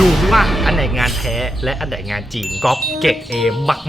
ดูว่าอันไหนงานแท้และอันไหนงานจีนก๊อปเกรดเอ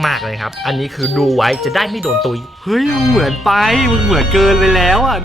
มากๆเลยครับ อันนี้คือดูไว้จะได้ไม่โดนตุยเฮ้ยมึงเหมือนไปมึงเหมือนเกินไปแล้วอะ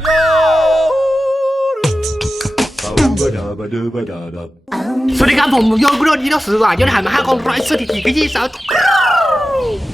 สวัสดีครับผมโยนกุโดนยีโนสือหวานยนหันมาห้ากองร้อยสถิติขยี้สาว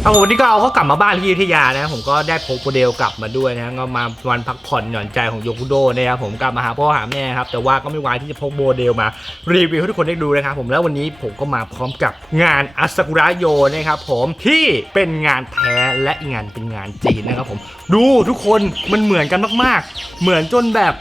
เอาวันนี้ก็เอาเขากลับมาบ้านที่อยุธยานะผมก็ได้พกโมเดลกลับมาด้วยนะก็มาวันพักผ่อนหย่อนใจของโยกุโดนะครับผมกลับมาหาพ่อหาแม่ครับแต่ว่าก็ไม่วายที่จะพกโมเดลมารีวิวให้ทุกคนได้ดูนะครับผมแล้ววันนี้ผมก็มาพร้อมกับงานอัสกุระโยนะครับผมที่เป็นงานแท้และอีกงานเป็นงานจีนนะครับผมดูทุกคนมันเหมือนกันมากๆ เหมือนจนแบบ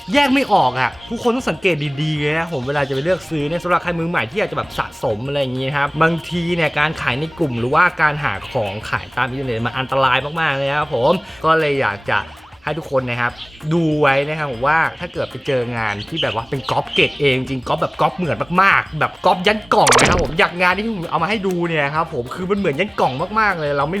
แยกไม่ออกอะ ทุกคนต้องสังเกตดีๆนะผมเวลาจะไปเลือกซื้อเนี่ยสำหรับใครมือใหม่ที่อยากจะแบบสะสมอะไรอย่างงี้นะครับบางทีเนี่ยการขายในกลุ่มหรือว่าการหาของขายตามอินเทอร์เน็ตมันอันตรายมากๆเลยนะครับผมก็เลยอยากจะ ให้ทุกคนนะครับ ดูไว้นะครับผมว่าถ้าเกิดไปเจองานที่แบบว่าเป็นก๊อปเกตเองจริงก๊อปแบบก๊อปเหมือนมากๆ แบบก๊อปยันกล่องนะครับผมอยากงานที่ผมเอามาให้ดูเนี่ยครับผมคือมันเหมือนยันกล่องมากๆเลย เราไม่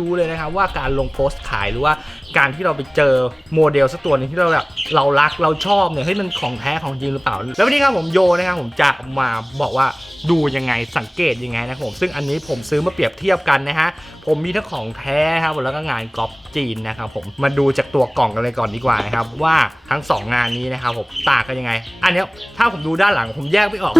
รู้เลยนะครับว่าการลงโพสต์ขายหรือว่าการที่เราไปเจอโมเดลสักตัวนึงที่เราแบบเรารักเราชอบเนี่ยเฮ้ยมันของแท้ของจริงหรือเปล่า แล้ววันนี้ครับผมโยนะครับผมจะมาบอกว่า ดูยังไงสังเกตยังไงนะครับผมซึ่งอันนี้ผมซื้อมาเปรียบเทียบกันนะฮะผมมีทั้งของแท้ครับแล้วก็งานก๊อปจีนนะครับผมมาดูจากตัวกล่องกันเลยก่อนดีกว่านะครับว่าทั้งสองงานนี้นะครับผมต่างกันยังไง อันนี้ถ้าผมดูด้านหลังผมแยกไม่ออก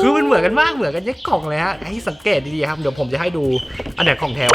คือมันเหมือนกันมากเหมือนกันยักกล่องเลยฮะให้สังเกตดีๆครับเดี๋ยวผมจะให้ดูอันไหนของแท้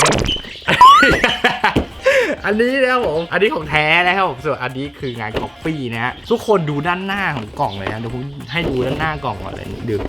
อันนี้นะครับผม อันนี้ของแท้นะครับผมส่วนอันนี้คืองานก๊อปปี้นะฮะ ทุกคนดูด้านหน้าของกล่องเลยนะเดี๋ยวผมให้ดูด้านหน้า กล่องก่อนเลยดึก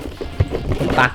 ถูกปะ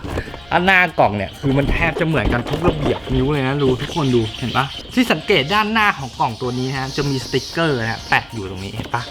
อันหน้ากล่องเนี่ยคือมันแทบจะเหมือนกันทุกระเบียบนิ้วเลยนะดูทุกคนดูเห็นปะ ที่สังเกตด้านหน้าของกล่องตัวนี้ฮะจะมีสติกเกอร์นะฮะแปะอยู่ตรงนี้เห็นปะ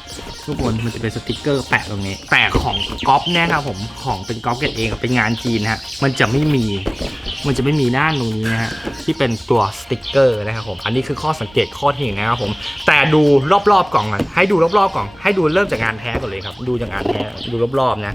ทุกคนมันจะเป็นสติกเกอร์แปะตรงนี้ แต่ของก๊อปเนี่ยครับผมของเป็นก๊อปเกตเองเป็นงานจีนฮะมันจะไม่มีมันจะไม่มีด้านตรงนี้นะฮะที่เป็นตัวสติกเกอร์นะครับผมอันนี้คือข้อสังเกตข้อที่หนึ่งนะครับผมแต่ดูรอบๆกล่องก่อนให้ดูรอบๆกล่องให้ดูเริ่มจากงานแท้ก่อนเลยครับ ดูจากงานแท้ดูรอบๆนะ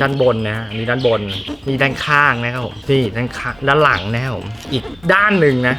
ด้านบนนะอันนี้ด้านบนนี่ด้านข้างนะครับผมนี่ด้านข้างด้านหลังนะครับผมอีกด้านหนึ่งนะ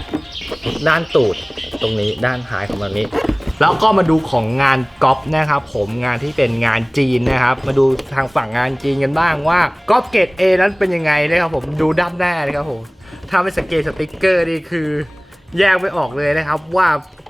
ด้านตูดตรงนี้ด้านท้ายของมันนี้ แล้วก็มาดูของงานก๊อปนะครับผมงานที่เป็นงานจีนนะครับ มาดูทางฝั่งงานจีนกันบ้างว่าก๊อปเกรด A นั้นเป็นยังไงนะครับผมดูด้านหน้านะครับผมถ้าไม่สังเกตสติกเกอร์นี่คือ แยกไม่ออกเลยนะครับว่า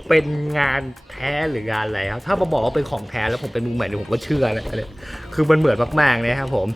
เป็นงานแท้หรืองานอะไรครับ ถ้ามาบอกว่าเป็นของแท้แล้วผมเป็นมือใหม่เนี่ยผมก็เชื่อเลยคือมันเหมือนมากๆเลยครับผม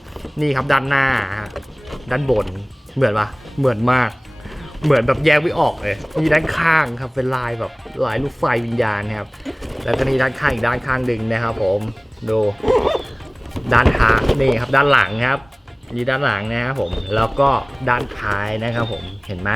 นี่ครับด้านหน้า ด้านบน เหมือนปะเหมือนมาก เหมือนแบบแยกไม่ออกเลย มีด้านข้างครับเป็นลายแบบลายลูกไฟวิญญาณนะครับ แล้วก็นี่ด้านข้างอีกด้านข้างหนึ่งนะครับผม ดูด้านท้ายนี่ครับด้านหลังครับนี่ด้านหลังนะครับผม แล้วก็ด้านท้ายนะครับผม เห็นไหม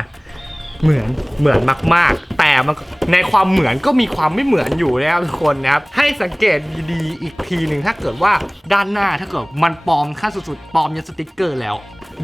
เหมือนเหมือนมาก ๆ แต่มันในความเหมือนก็มีความไม่เหมือนอยู่นะครับทุกคนนะครับ ให้สังเกตดีๆอีกทีหนึ่งถ้าเกิดว่าด้านหน้าถ้าเกิดมันปลอมขั้นสุดๆปลอมยันสติกเกอร์แล้ว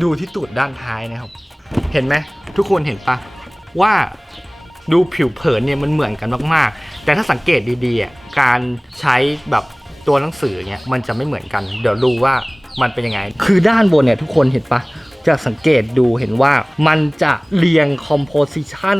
ดูที่ตูดด้านท้ายนะครับ เห็นไหม ทุกคนเห็นปะว่าดูผิวเผินเนี่ยมันเหมือนกันมากๆ แต่ถ้าสังเกตดีๆการใช้แบบตัวหนังสือเนี่ยมันจะไม่เหมือนกัน เดี๋ยวดูว่ามันเป็นยังไง คือด้านบนเนี่ยทุกคนเห็นปะ จะสังเกตดูเห็นว่ามันจะเรียงคอมโพสิชัน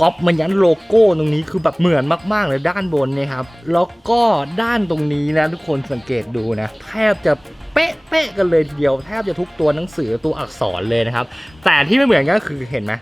ก๊อปมันยันโลโก้ตรงนี้คือแบบเหมือนมากๆเลยด้านบนนี่ยครับ แล้วก็ด้านตรงนี้นะทุกคนสังเกตดูนะ แทบจะเป๊ะเป๊ะกันเลยทีเดียวแทบจะทุกตัวหนังสือตัวอักษรเลยนะครับ แต่ที่ไม่เหมือนกันก็คือเห็นไหม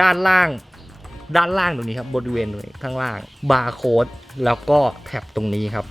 ด้านล่างด้านล่างตรงนี้ครับบริเวณตรงนี้ข้างล่างบาร์โค้ดแล้วก็แท็บตรงนี้ครับ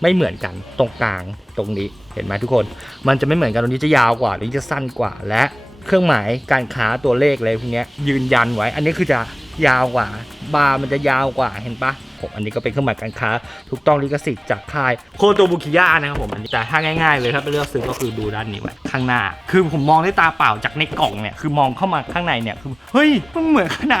ไม่เหมือนกันตรงกลางตรงนี้เห็นไหมทุกคน มันจะไม่เหมือนกันตรงนี้จะยาวกว่าตรงนี้จะสั้นกว่าและ เครื่องหมายการค้าตัวเลขอะไรพวกนี้ยยืนยันไว้ อันนี้คือจะยาวกว่า บาร์มันจะยาวกว่าเห็นปะผมอันนี้ก็เป็นเครื่องหมายการค้าถูกต้องลิขสิทธิ์จากค่ายโคโตบุคิยะนะครับผมอันนี้แต่ถ้าง่ายๆเลยถ้าไปเลือกซื้อก็คือดูด้านนี้ไว้ข้างหน้า คือผมมองด้วยตาเปล่าจากในกล่องเนี่ยคือมองเข้ามาข้างในเนี่ยคือเฮ้ยมันเหมือนขนา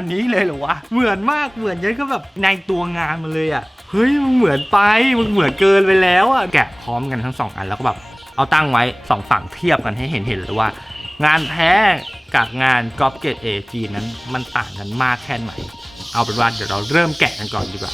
ดนี้เลยเหรอวะเหมือนมากเหมือนยันก็แบบในตัวงานมันเลยอะเฮ้ยมันเหมือนไปมันเหมือนเกินไปแล้วอะแกะพร้อมกันทั้งสองอันแล้วก็แบบเอาตั้งไว้สองฝั่งเทียบกันให้เห็นเห็นเลยว่า งานแท้กับงานกอล์ฟเกตเอจีนั้นมันต่างกันมากแค่ไหน เอาเป็นว่าเดี๋ยวเราเริ่มแกะกันก่อนดีกว่า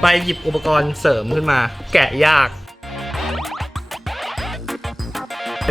ไปหยิบอุปกรณ์เสริมขึ้นมา แกะยาก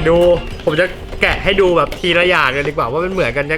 ดูผมจะแกะให้ดูแบบทีละอย่างเลยดีกว่าว่ามันเหมือนกันจะ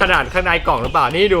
ขนาดข้างในกล่องหรือเปล่านี่ดู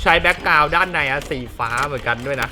ใช้แบ็กกราวด์ด้านในอะสีฟ้าเหมือนกันด้วยนะ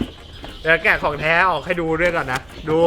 แล้วแกะของแท้ออกให้ดูด้วยก่อนนะ ดู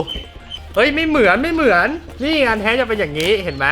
เอ้ยไม่เหมือนไม่เหมือน นี่งานแท้จะเป็นอย่างนี้เห็นไหม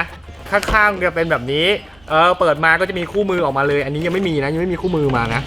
ข้างๆจะเป็นแบบนี้เออเปิดมาก็จะมีคู่มือออกมาเลย อันนี้ยังไม่มีนะยังไม่มีคู่มือมานะ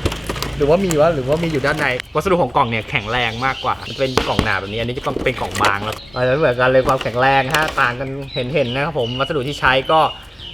หรือว่ามีวะหรือว่ามีอยู่ด้านในวัสดุของกล่องเนี่ยแข็งแรงมากกว่ามันเป็นกล่องหนาแบบนี้อันนี้จะเป็นกล่องบางแล้วอาจจะไม่เหมือนกันเลยความแข็งแรงฮะต่างกันเห็นเห็นๆนะครับผมวัสดุที่ใช้ก็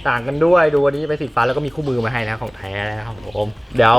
ต่างกันด้วยดูอันนี้เป็นสีฟ้าแล้วก็มีคู่มือมาให้นะของแท้นะครับผมเดี๋ยว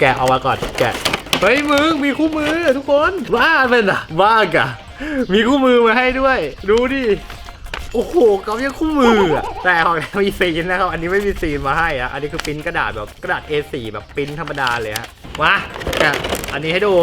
แกะเอามาก่อนแกะเฮ้ยมึงมีคู่มือทุกคนบ้าเป็นอะบ้ากะ มีคู่มือมาให้ด้วย ดูดิ โอ้โหกำยังคู่มืออะแต่ของแท้มีซีนนะครับ อันนี้ไม่มีซีนมาให้อะอันนี้คือปริ้นกระดาษแบบกระดาษ A4 แบบปริ้นธรรมดาเลยฮะ มาแกะอันนี้ให้ดู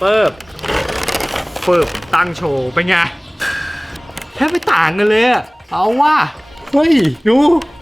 เปิบเปิบตั้งโชว์เป็นไง แทบไม่ต่างกันเลยอะเอาว่าเฮ้ย ดู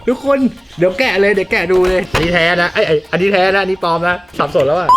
ทุกคนเดี๋ยวแกะเลยเดี๋ยวแกะดูเลยอันนี้แท้นะไอยเอยอันนี้แท้นะอันนี้ปลอมนะสับสนแล้วอะ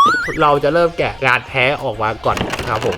เราจะเริ่มแกะงานแท้ออกมาก่อนครับผม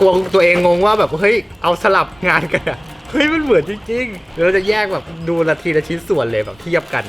ตัวตัวเองงงว่าแบบเฮ้ยเอาสลับงานกันอะเฮ้ยมันเหมือนจริงๆเดี๋ยวเราจะแยกแบบดูละทีละชิ้นส่วนเลยแบบเทียบกัน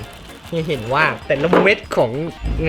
ให้เห็นว่าแต่ละเม็ดของ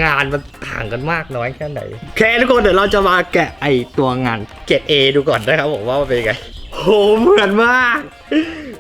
งานมันต่างกันมากน้อยแค่ไหนโอเคทุกคนเดี๋ยวเราจะมาแกะไอตัวงานเกรด A ดูก่อนนะครับผมว่ามันเป็นยังไงโหเหมือนมาก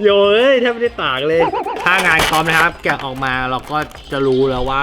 โยเอ้ยแทบไม่ได้ต่างเลย ถ้างานคอมนะครับ แกะออกมาเราก็จะรู้แล้วว่า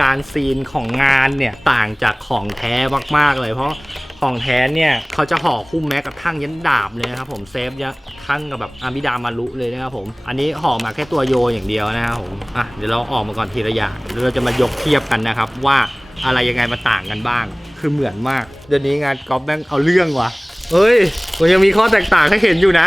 การซีนของงานเนี่ยต่างจากของแท้มากๆเลย เพราะของแท้เนี่ยเขาจะห่อคุ้มแม้กระทั่งยันดาบเลยนะครับผมเซฟยันทั้งกับแบบอาบิดามารุเลยนะครับผมอันนี้ห่อมาแค่ตัวโยอย่างเดียวนะครับผมอะเดี๋ยวเราออกมาก่อนทีละอย่างเดี๋ยวเราจะมายกเทียบกันนะครับว่าอะไรยังไงมาต่างกันบ้าง คือเหมือนมาก เดี๋ยวนี้งานกอล์ฟแม่งเอาเรื่องว่ะเฮ้ยมันยังมีข้อแตกต่างให้เห็นอยู่นะ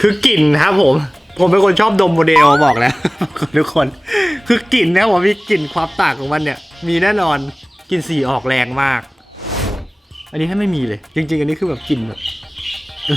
คือกลิ่นครับผม ผมเป็นคนชอบดมโมเดลบอกแล้วทุกคน คือกลิ่นนะผมมีกลิ่นความต่างของมันเนี่ย มีแน่นอนกลิ่นสีออกแรงมาก อันนี้ถ้าไม่มีเลย จริง ๆ อันนี้คือแบบกลิ่นแบบ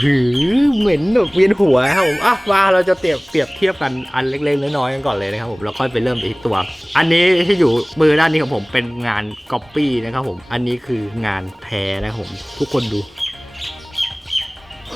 หือเหม็นแบบเวียนหัวครับผมอะมาเราจะเปรียบเปรียบเทียบกันอันเล็กๆน้อยๆกันก่อนเลยนะครับผมแล้วค่อยไปเริ่มที่ตัว อันนี้ที่อยู่มือด้านนี้ของผมเป็นงานก๊อปปี้นะครับผม อันนี้คืองานแท้นะครับผมทุกคนดู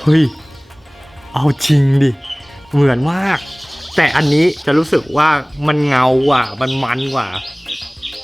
เฮ้ยเอาจริงดิ เหมือนมาก แต่อันนี้จะรู้สึกว่ามันเงากว่า มันมันกว่า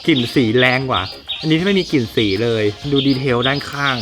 กลิ่นสีแรงกว่า อันนี้ไม่มีกลิ่นสีเลย ดูดีเทลด้านข้าง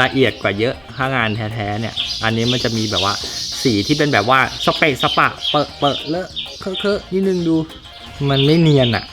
ละเอียดกว่าเยอะถ้างานแท้ๆเนี่ย อันนี้มันจะมีแบบว่าสีที่เป็นแบบว่าสเปซสปะเปอะเปอะเลอะเคอะเคอะนิดนึงดู มันไม่เนียนอะ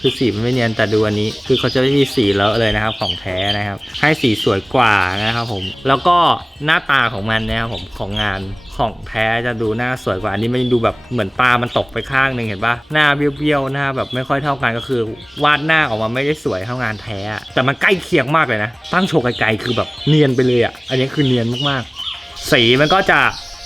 คือสีมันไม่เนียนแต่ดูอันนี้ คือเขาจะไม่มีสีเลอะเลยนะครับ ของแท้นะครับ ให้สีสวยกว่านะครับผม แล้วก็หน้าตาของมันนะครับผมของงานของแท้จะดูหน้าสวยกว่าอันนี้มันดูแบบเหมือนตามันตกไปข้างหนึ่งเห็นปะหน้าเบี้ยวๆหน้าแบบไม่ค่อยเท่ากันก็คือ วาดหน้าออกมาไม่ได้สวยเท่างานแท้อะแต่มันใกล้เคียงมากเลยนะตั้งโชว์ไกลๆคือแบบเนียนไปเลยอะอันนี้คือเนียนมากๆ สีมันก็จะ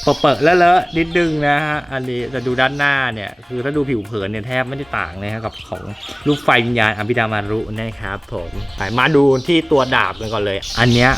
เปิดๆเลอะๆนิดนึงนะฮะอันนี้จะดูด้านหน้าเนี่ยคือถ้าดูผิวเผินเนี่ยแทบไม่ได้ต่างเลยนะกับของรูปไฟวิญญาณอภิดามารุนะครับผมไปมาดูที่ตัวดาบกันก่อนเลย อันเนี้ย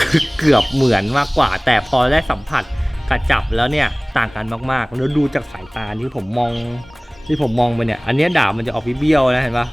คือเกือบเหมือนมากกว่า แต่พอได้สัมผัสกระจับแล้วเนี่ยต่างกันมากๆแล้วดูจากสายตาที่ผมมองที่ผมมองไปเนี่ยอันเนี้ยดาบมันจะออกเบี้ยวนะเห็นปะ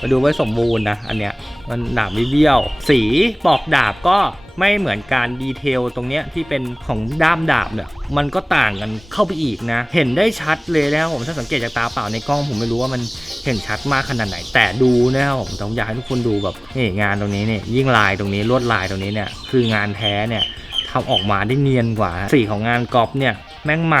มาดูไว้สมบูรณ์นะอันเนี้ยมันดาบเบี้ยวสีปอกดาบก็ ไม่เหมือนการดีเทลตรงเนี้ยที่เป็นของด้ามดาบเนี่ยมันก็ต่างกันเข้าไปอีกนะ เห็นได้ชัดเลยนะครับผมถ้าสังเกตจากตาเปล่าในกล้องผมไม่รู้ว่ามันเห็นชัดมากขนาดไหน แต่ดูนะครับผมต้องอยากให้ทุกคนดูแบบนี่งานตรงนี้เนี่ยยิ่งลายตรงนี้ลวดลายตรงนี้เนี่ยคืองานแท้เนี่ยทำออกมาได้เนียนกว่าสีของงานกรอบเนี่ย แม่งมั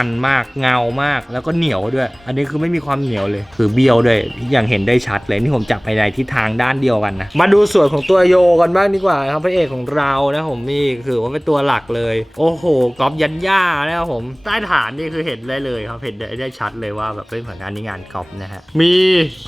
นมากเงามากแล้วก็เหนียวด้วย อันนี้คือไม่มีความเหนียวเลยคือเบี้ยวด้วยอย่างเห็นได้ชัดเลยนี่ผมจับไปในทิศทางด้านเดียวกันนะมาดูส่วนของตัวโยกันบ้างดีกว่าครับพระเอกของเรานะผมนี่คือว่าเป็นตัวหลักเลย โอ้โหกอล์ฟยันย่านะครับผมใต้ฐานนี่คือเห็นได้เลยครับเห็นได้ชัดเลยว่าแบบเป็นผลงานนี้งานกอล์ฟนะฮะมี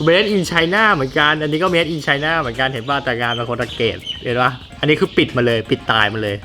เมดอินไชน่าเหมือนกันอันนี้ก็เมดอินไชน่าเหมือนกันเห็นป่ะแต่งานเป็นคนตะเกตเห็นป่ะอันนี้คือปิดมาเลยปิดตายมาเลย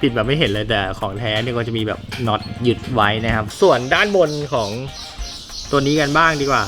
ปิดแบบไม่เห็นเลยแต่ของแท้เนี่ยก็จะมีแบบน็อตยึดไว้นะครับ ส่วนด้านบนของตัวนี้กันบ้างดีกว่า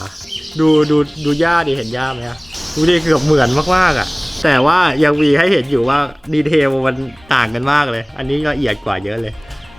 ดูดูดูหญ้าดิเห็นหญ้าไหมอะดูดิเกือบเหมือนมากๆอะ แต่ว่ายังมีให้เห็นอยู่ว่าดีเทลมันต่างกันมากเลย อันนี้ละเอียดกว่าเยอะเลย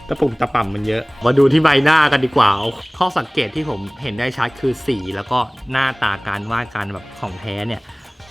ตะปุ่มตะป่ำมันเยอะ มาดูที่ใบหน้ากันดีกว่าเอาข้อสังเกตที่ผมเห็นได้ชัดคือสีแล้วก็หน้าตาการวาดการแบบของแท้เนี่ย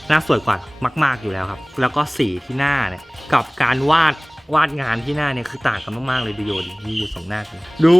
หน้าสวยกว่ามาก ๆอยู่แล้วครับ แล้วก็สีที่หน้าเนี่ยกับการวาด วาดงานที่หน้าเนี่ยคือต่างกันมากๆเลยดูโยดิมีอยู่สองหน้ากันดู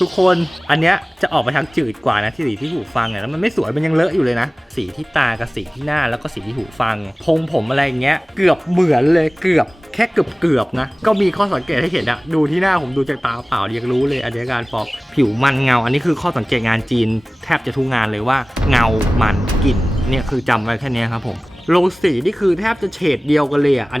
ทุกคนอันเนี้ยจะออกไปทางจืดกว่านะที่สีที่หูฟังเนี่ยแล้วมันไม่สวยมันยังเลอะอยู่เลยนะ สีที่ตากับสีที่หน้าแล้วก็สีที่หูฟังพงผมอะไรอย่างเงี้ยเกือบเหมือนเลยเกือบแค่เกือบเกือบๆนะ ก็มีข้อสังเกตให้เห็นอะดูที่หน้าผมดูจากตาเปล่ายังรู้เลยอันนี้การฟอกผิวมันเงา อันนี้คือข้อสังเกตงานจีน แทบจะทุกงานเลยว่าเงามันกลิ่นเนี่ยคือจำไว้แค่นี้ครับผม โลสีนี่คือแทบจะเฉดเดียวกันเลยอะอัน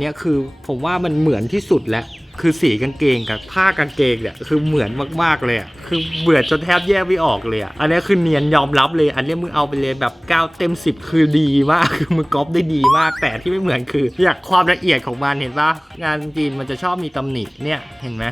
นี้คือผมว่ามันเหมือนที่สุดแล้ว คือสีกางเกงกับผ้ากางเกงเนี่ยคือเหมือนมากๆเลยอะคือเหมือจนแทบแยกไม่ออกเลยอะอันนี้คือเนียนยอมรับเลย อันนี้มึงเอาไปเลยแบบ9เต็ม 10 คือดีมากคือมึงก๊อปได้ดีมากแต่ที่ไม่เหมือนคือ อยากความละเอียดของมันเห็นปะงานจีนมันจะชอบมีตำหนิเนี่ยเห็นไหม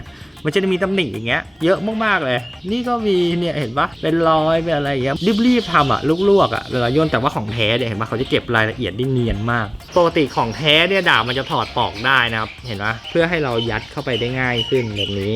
มันจะมีตำหนิอย่างเงี้ยเยอะมากๆเลย นี่ก็มีเนี่ยเห็นปะเป็นรอยเป็นอะไรอย่างเงี้ยรีบๆทำอะลวกๆอะเวลาโยนแต่ว่าของแท้เนี่ยเห็นปะเขาจะเก็บรายละเอียดได้เนียนมากปกติของแท้เนี่ยดาบมันจะถอดปอกได้นะครับเห็นปะเพื่อให้เรายัดเข้าไปได้ง่ายขึ้นแบบนี้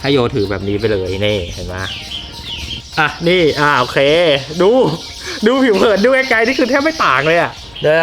ถ้าโยถือแบบนี้ไปเลยนี่เห็นปะอะนี่อ่าโอเค ดูดูผิวเผินดูไกลๆนี่คือแทบไม่ต่างเลยอะเดี๋ยว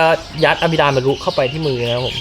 ยัดอะมิดามารุเข้าไปที่มือนะครับผม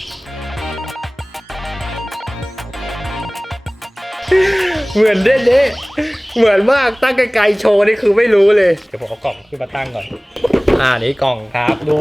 เหมือนเด้เด้เหมือนมากตั้งไกลๆโชว์นี่คือไม่รู้เลย เดี๋ยวผมเอากล่องขึ้นมาตั้งก่อน อ่านี่กล่องครับดู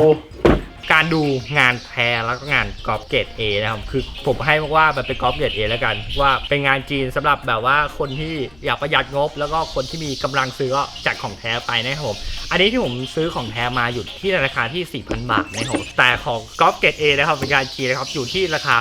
การดูงานแพรแล้วก็งานกอล์ฟเกรดเอนะครับคือผมให้ว่ามันเป็นกอล์ฟเกรดเอแล้วกัน ว่าเป็นงานจีนสำหรับแบบว่าคนที่อยากประหยัดงบ แล้วก็คนที่มีกำลังซื้อก็จัดของแท้ไปนะครับผมอันนี้ที่ผมซื้อของแท้มาอยู่ที่ราคาที่ 4,000 บาทนะครับแต่ของกอล์ฟเกรดเอนะครับเป็นงานจีนนะครับอยู่ที่ราคา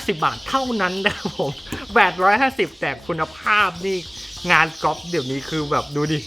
850 บาทเท่านั้นนะครับผม850 แต่คุณภาพนี่งานกอล์ฟเดี๋ยวนี้คือแบบดูดิ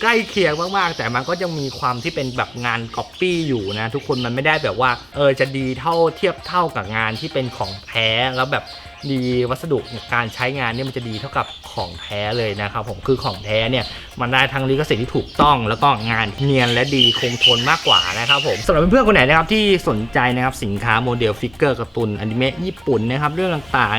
ใกล้เคียงมากๆ แต่มันก็ยังมีความที่เป็นแบบงานก๊อปปี้อยู่นะ ทุกคนมันไม่ได้แบบว่าเออจะดีเท่าเทียบเท่ากับงานที่เป็นของแท้แล้วแบบดีวัสดุการใช้งานเนี่ยมันจะดีเท่ากับของแท้เลยนะครับผมคือของแท้เนี่ยมันได้ทั้งลิขสิทธิ์ที่ถูกต้องแล้วก็งานเนียนและดีคงทนมากกว่านะครับผมสำหรับเพื่อนๆคนไหนนะครับที่สนใจนะครับสินค้าโมเดลฟิกเกอร์การ์ตูนอนิเมะญี่ปุ่นนะครับเรื่องต่าง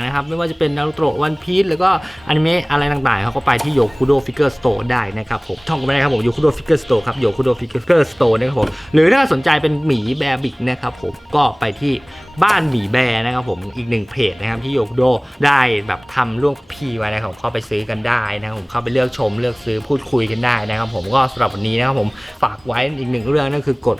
ๆนะครับไม่ว่าจะเป็นนารูโตะวันพีซหรือก็อนิเมะอะไรต่างๆเขาก็ไปที่โยคุโดฟิกเกอร์สโตร์ได้นะครับผมท่องกันไปได้ครับผมโยคุโดฟิกเกอร์สโตร์ครับโยคุโดฟิกเกอร์สโตร์นะครับผมหรือถ้าสนใจเป็นหมีแบรบิกนะครับผมก็ไปที่ บ้านหมีแบร์นะครับผมอีกหนึ่งเพจนะครับที่โยคุโดได้แบบทำร่วมพีไว้นะครับผมเข้าไปซื้อกันได้นะครับผมเข้าไปเลือกชมเลือกซื้อพูดคุยกันได้นะครับผมก็สำหรับวันนี้นะครับผมฝากไว้อีกหนึ่งเรื่องนั่นคือกด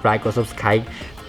ไลค์กด subscribe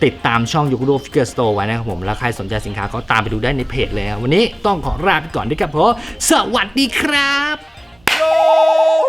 ติดตามช่องยู k โ d ฟิกเกอร์สโตร์ไว้นะครับผม แล้วใครสนใจสินค้าก็ตามไปดูได้ในเพจเลยครับวันนี้ต้องขอลาไปก่อนด้วยครับผมสวัสดีครับ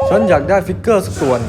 ฉันอยากได้ฟิกเกอร์สักส่วน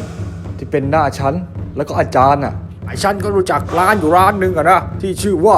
ที่เป็นหน้าฉัน แล้วก็อาจารย์อะไอฉันก็รู้จักร้านอยู่ร้านหนึ่งอะนะ ที่ชื่อว่า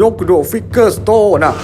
ยกโดฟิกเกอร์สโตร์นะ